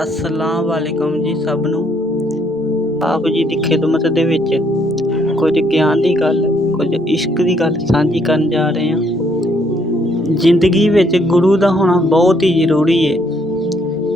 ਅਸਲਾਮ ਵਾਲੇਕੁਮ ਜੀ ਸਭ ਨੂੰ ਆਪ ਜੀ ਦੀ ਖਿਦਮਤ ਦੇ ਵਿੱਚ ਕੁਝ ਗਿਆਨ ਦੀ ਗੱਲ, ਕੁਝ ਇਸ਼ਕ ਦੀ ਗੱਲ ਸਾਂਝੀ ਕਰਨ ਜਾ ਰਹੇ ਹਾਂ। ਜ਼ਿੰਦਗੀ ਵਿੱਚ ਗੁਰੂ ਦਾ ਹੋਣਾ ਬਹੁਤ ਹੀ ਜ਼ਰੂਰੀ ਹੈ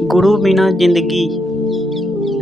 ਗੁਰੂ ਬਿਨਾਂ ਜ਼ਿੰਦਗੀ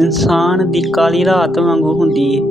ਇਨਸਾਨ ਦੀ ਕਾਲੀ ਰਾਤ ਵਾਂਗੂ ਹੁੰਦੀ ਹੈ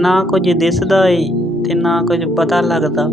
ਨਾ ਕੁਝ ਦਿਸਦਾ ਏ ਤੇ ਨਾ ਕੁਝ ਪਤਾ ਲੱਗਦਾ।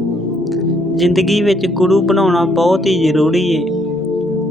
ਜ਼ਿੰਦਗੀ ਵਿੱਚ ਗੁਰੂ ਬਣਾਉਣਾ ਬਹੁਤ ਹੀ ਜ਼ਰੂਰੀ ਹੈ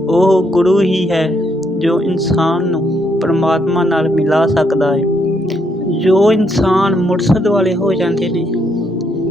ਉਹ ਗੁਰੂ ਹੀ ਹੈ। ਜੋ ਇਨਸਾਨ ਨੂੰ ਪਰਮਾਤਮਾ ਨਾਲ ਮਿਲਾ ਸਕਦਾ ਹੈ। ਜੋ ਇਨਸਾਨ ਮੁਰਸ਼ਦ ਵਾਲੇ ਹੋ ਜਾਂਦੇ ਨੇ,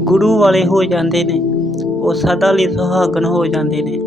ਗੁਰੂ ਵਾਲੇ ਹੋ ਜਾਂਦੇ ਨੇ, ਉਹ ਸਦਾ ਲਈ ਸੁਹਾਗਣ ਹੋ ਜਾਂਦੇ ਨੇ।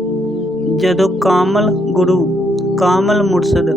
ਜਦੋਂ ਕਾਮਲ ਗੁਰੂ, ਕਾਮਲ ਮੁਰਸ਼ਦ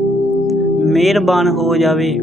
ਮਿਹਰਬਾਨ ਹੋ ਜਾਵੇ,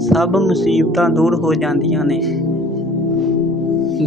ਸਭ ਮੁਸੀਬਤਾਂ ਦੂਰ ਹੋ ਜਾਂਦੀਆਂ ਨੇ।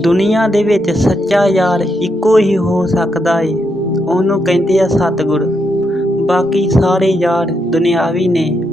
ਦੁਨੀਆ ਦੇ ਵਿੱਚ ਸੱਚਾ ਯਾਰ ਇੱਕੋ ਹੀ ਹੋ ਸਕਦਾ ਏ, ਉਹਨੂੰ ਕਹਿੰਦੇ ਆ ਸਤਿਗੁਰ। ਬਾਕੀ ਸਾਰੇ ਯਾਰ ਦੁਨਿਆਵੀ ਨੇ।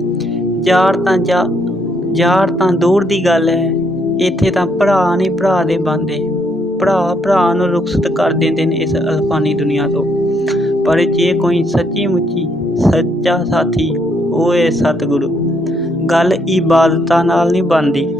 ਯਾਰ ਤਾਂ ਜਾ, ਯਾਰ ਤਾਂ ਦੂਰ ਦੀ ਗੱਲ ਹੈ। ਇੱਥੇ ਤਾਂ ਭਰਾ ਨਹੀਂ ਭਰਾ ਦੇ ਬੰਦੇ। ਭਰਾ ਭਰਾ ਨੂੰ ਰੁਖਸਤ ਕਰ ਦਿੰਦੇ ਨੇ ਇਸ ਅਲਫਾਨੀ ਦੁਨੀਆ ਤੋਂ। ਪਰ ਜੇ ਕੋਈ ਸੱਚੀ ਮੁੱਚੀ, ਸੱਚਾ ਸਾਥੀ, ਉਹ ਹੈ ਸਤਿਗੁਰੂ। ਗੱਲ ਇਬਾਦਤਾਂ ਨਾਲ ਨਹੀਂ ਬਣਦੀ।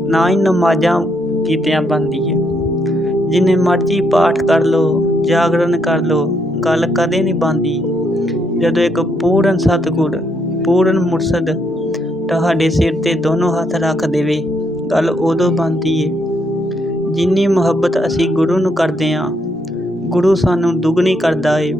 ਨਾ ਹੀ ਨਮਾਜ਼ਾਂ ਕੀਤਿਆਂ ਬਣਦੀ ਹੈ। ਜਿੰਨੇ ਮਰਜ਼ੀ ਪਾਠ ਕਰ ਲਓ, ਜਾਗਰਣ ਕਰ ਲਓ, ਗੱਲ ਕਦੇ ਨਹੀਂ ਬਣਦੀ। ਜਦੋਂ ਇੱਕ ਪੂਰਨ ਸਤਿਗੁਰ, ਪੂਰਨ ਮੁਰਸ਼ਦ ਤੁਹਾਡੇ ਸਿਰ ਤੇ ਦੋਨੋਂ ਹੱਥ ਰੱਖ ਦੇਵੇ, ਗੱਲ ਉਦੋਂ ਬਣਦੀ ਏ ਜਿੰਨੀ ਮੁਹੱਬਤ ਅਸੀਂ ਗੁਰੂ ਨੂੰ ਕਰਦੇ ਹਾਂ ਗੁਰੂ ਸਾਨੂੰ ਦੁੱਗਣੀ ਕਰਦਾ ਏ।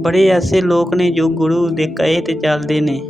ਬੜੇ ਐਸੇ ਲੋਕ ਨੇ ਜੋ ਗੁਰੂ ਦੇ ਕਹੇ ਤੇ ਚੱਲਦੇ ਨੇ।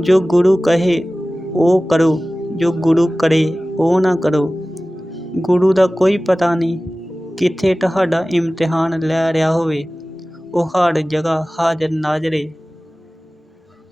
ਜੋ ਗੁਰੂ ਕਹੇ, ਉਹ ਕਰੋ, ਜੋ ਗੁਰੂ ਕਰੇ, ਉਹ ਨਾ ਕਰੋ। ਗੁਰੂ ਦਾ ਕੋਈ ਪਤਾ ਨਹੀਂ ਕਿੱਥੇ ਤੁਹਾਡਾ ਇਮਤਿਹਾਨ ਲੈ ਰਿਹਾ ਹੋਵੇ। ਉਹ ਹਰ ਜਗ੍ਹਾ ਹਾਜ਼ਰ ਨਾਜ਼ਰੇ।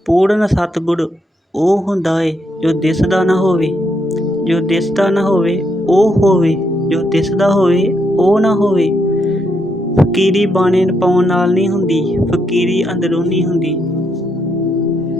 ਪੂਰਨ ਸਤਿਗੁਰ ਉਹ ਹੁੰਦਾ ਏ ਜੋ ਦਿਸਦਾ ਨਾ ਹੋਵੇ। ਜੋ ਦਿਸਦਾ ਨਾ ਹੋਵੇ, ਉਹ ਹੋਵੇ। ਜੋ ਦਿਸਦਾ ਹੋਵੇ, ਉਹ ਨਾ ਹੋਵੇ। ਫਕੀਰੀ ਬਾਣੇ ਪਾਉਣ ਨਾਲ ਨਹੀਂ ਹੁੰਦੀ, ਫਕੀਰੀ ਅੰਦਰੂਨੀ ਹੁੰਦੀ।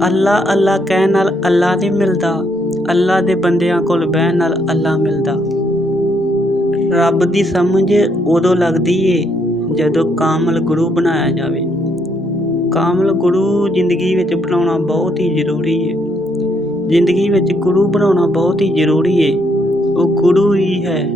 ਅੱਲਾ ਅੱਲਾ ਕਹਿਣ ਨਾਲ ਅੱਲਾ ਨਹੀਂ ਮਿਲਦਾ, ਅੱਲਾ ਦੇ ਬੰਦਿਆਂ ਕੋਲ ਬਹਿਣ ਨਾਲ ਅੱਲਾ ਮਿਲਦਾ। ਰੱਬ ਦੀ ਸਮਝ ਉਦੋਂ ਲੱਗਦੀ ਏ ਜਦੋਂ ਕਾਮਲ ਗੁਰੂ ਬਣਾਇਆ ਜਾਵੇ। ਕਾਮਲ ਗੁਰੂ ਜ਼ਿੰਦਗੀ ਵਿੱਚ ਬਣਾਉਣਾ ਬਹੁਤ ਹੀ ਜ਼ਰੂਰੀ ਹੈ ਜ਼ਿੰਦਗੀ ਵਿੱਚ ਗੁਰੂ ਬਣਾਉਣਾ ਬਹੁਤ ਹੀ ਜ਼ਰੂਰੀ ਹੈ ਉਹ ਗੁਰੂ ਹੀ ਹੈ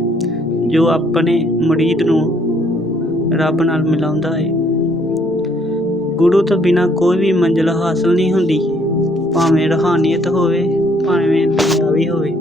ਜੋ ਆਪਣੇ ਮੁਰੀਦ ਨੂੰ ਰੱਬ ਨਾਲ ਮਿਲਾਉਂਦਾ ਹੈ ਗੁਰੂ ਤੋਂ ਬਿਨਾ ਕੋਈ ਵੀ ਮੰਜ਼ਿਲ ਹਾਸਲ ਨਹੀਂ ਹੁੰਦੀ। ਭਾਵੇਂ ਰੂਹਾਨੀਅਤ ਹੋਵੇ, ਭਾਵੇਂ ਦੁਨਿਆਵੀ ਹੋਵੇ।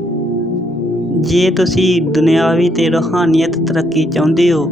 ਜੇ ਤੁਸੀਂ ਦੁਨਿਆਵੀ ਤੇ ਰੂਹਾਨੀਅਤ ਤਰੱਕੀ ਚਾਹੁੰਦੇ ਹੋ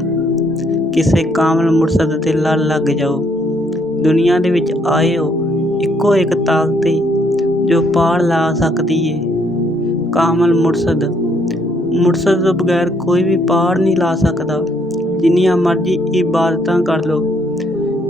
ਕਿਸੇ ਕਾਮਲ ਮੁਰਸ਼ਦ ਤੇ ਲੜ ਲੱਗ ਜਾਓ। ਦੁਨੀਆ ਦੇ ਵਿੱਚ ਆਏ ਹੋ ਇੱਕੋ ਇੱਕ ਤਾਕਤ ਏ ਜੋ ਪਾੜ ਲਾ ਸਕਦੀ ਏ। ਕਾਮਲ ਮੁਰਸ਼ਦ ਮੁਰਸ਼ਦ ਤੋਂ ਬਗੈਰ ਕੋਈ ਵੀ ਪਾੜ ਨਹੀਂ ਲਾ ਸਕਦਾ। ਜਿੰਨੀਆਂ ਮਰਜ਼ੀ ਇਬਾਦਤਾਂ ਕਰ ਲਓ,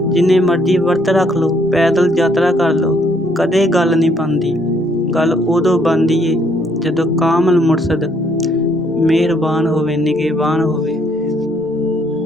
ਜਿੰਨੇ ਮਰਜ਼ੀ ਵਰਤ ਰੱਖ ਲਓ, ਪੈਦਲ ਯਾਤਰਾ ਕਰ ਲਓ, ਕਦੇ ਗੱਲ ਨਹੀਂ ਬਣਦੀ। ਗੱਲ ਉਦੋਂ ਬਣਦੀ ਏ ਜਦੋਂ ਕਾਮਲ ਮੁਰਸ਼ਦ ਮਿਹਰਬਾਨ ਹੋਵੇ, ਨਿਗਹਿਬਾਨ ਹੋਵੇ।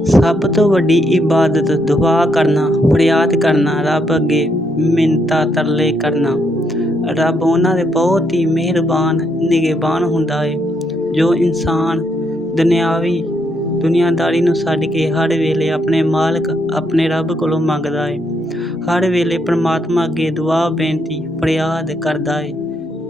ਸਭ ਤੋਂ ਵੱਡੀ ਇਬਾਦਤ ਦੁਆ ਕਰਨਾ, ਫਰਿਆਦ ਕਰਨਾ, ਰੱਬ ਅੱਗੇ ਮਿੰਤਾ ਤਰਲੇ ਕਰਨਾ। ਰੱਬ ਉਹਨਾਂ ਦੇ ਬਹੁਤ ਹੀ ਮਿਹਰਬਾਨ, ਨਿਗਹਿਬਾਨ ਹੁੰਦਾ ਏ, ਜੋ ਇਨਸਾਨ ਦੁਨਿਆਵੀ ਦੁਨੀਆਦਾਰੀ ਨੂੰ ਛੱਡ ਕੇ ਹਰ ਵੇਲੇ ਆਪਣੇ ਮਾਲਕ ਆਪਣੇ ਰੱਬ ਕੋਲੋਂ ਮੰਗਦਾ ਏ। ਹਰ ਵੇਲੇ ਪਰਮਾਤਮਾ ਅੱਗੇ ਦੁਆ, ਬੇਨਤੀ, ਫਰਿਆਦ ਕਰਦਾ ਏ,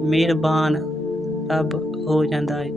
ਮਿਹਰਬਾਨ ਰੱਬ ਹੋ ਜਾਂਦਾ ਏ।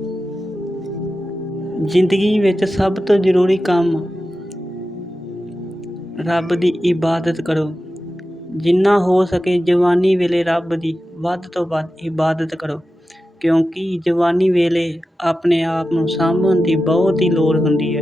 ਜ਼ਿੰਦਗੀ ਵਿੱਚ ਸਭ ਤੋਂ ਜ਼ਰੂਰੀ ਕੰਮ ਰੱਬ ਦੀ ਇਬਾਦਤ ਕਰੋ। ਜਿੰਨਾ ਹੋ ਸਕੇ ਜਵਾਨੀ ਵੇਲੇ ਰੱਬ ਦੀ ਵੱਧ ਤੋਂ ਵੱਧ ਇਬਾਦਤ ਕਰੋ, ਕਿਉਂਕਿ ਜਵਾਨੀ ਵੇਲੇ ਆਪਣੇ ਆਪ ਨੂੰ ਸਾਂਭਣ ਦੀ ਬਹੁਤ ਹੀ ਲੋੜ ਹੁੰਦੀ ਹੈ।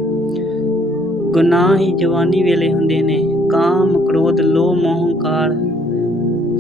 ਗੁਨਾਹ ਹੀ ਜਵਾਨੀ ਵੇਲੇ ਹੁੰਦੇ ਨੇ। ਕਾਮ, ਕ੍ਰੋਧ, ਲੋਭ ਮੋਹ ਹੰਕਾਰ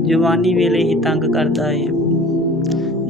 ਜਵਾਨੀ ਵੇਲੇ ਹੀ ਤੰਗ ਕਰਦਾ ਹੈ।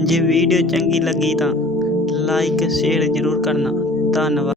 ਜੇ ਵੀਡੀਓ ਚੰਗੀ ਲੱਗੀ ਤਾਂ ਲਾਈਕ, ਸ਼ੇਅਰ ਜ਼ਰੂਰ ਕਰਨਾ। ਧੰਨਵਾਦ।